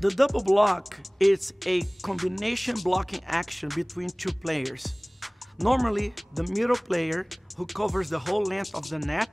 The double block is a combination blocking action between two players. Normally, the middle player, who covers the whole length of the net,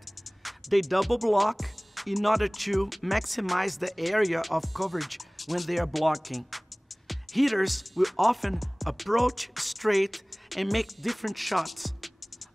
they double block in order to maximize the area of coverage when they are blocking. Hitters will often approach straight and make different shots.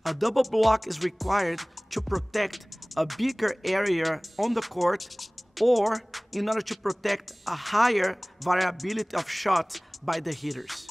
A double block is required to protect a bigger area on the court or in order to protect a higher variability of shots by the hitters.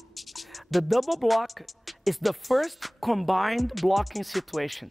The double block is the first combined blocking situation.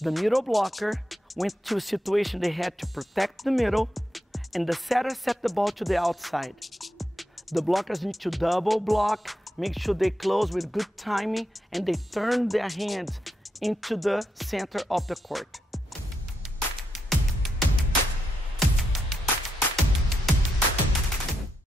The middle blocker went to a situation they had to protect the middle and the setter set the ball to the outside. The blockers need to double block, make sure they close with good timing and they turn their hands into the center of the court.